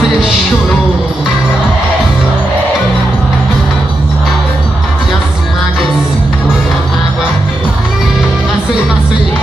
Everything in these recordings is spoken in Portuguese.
você chorou. E as mágoas da água Passei, passei.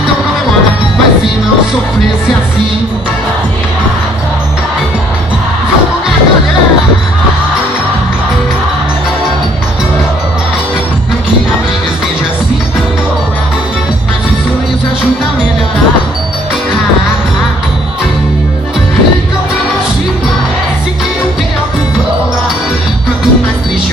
Então comemora, mas se não sofresse assim.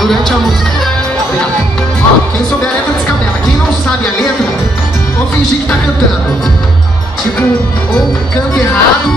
durante a música. Ó, quem souber a letra descabela. Quem não sabe a letra, ou fingir que tá cantando. Tipo, ou canta errado,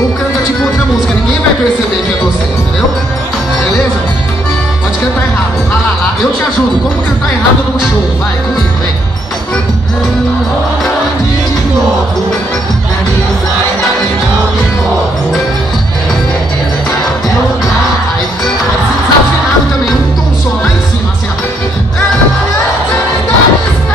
ou canta tipo outra música. Ninguém vai perceber que é você, entendeu? Beleza? Pode cantar errado. Lá, lá, lá. Eu te ajudo. Como cantar errado num show? Vai, comigo, vem.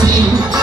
see.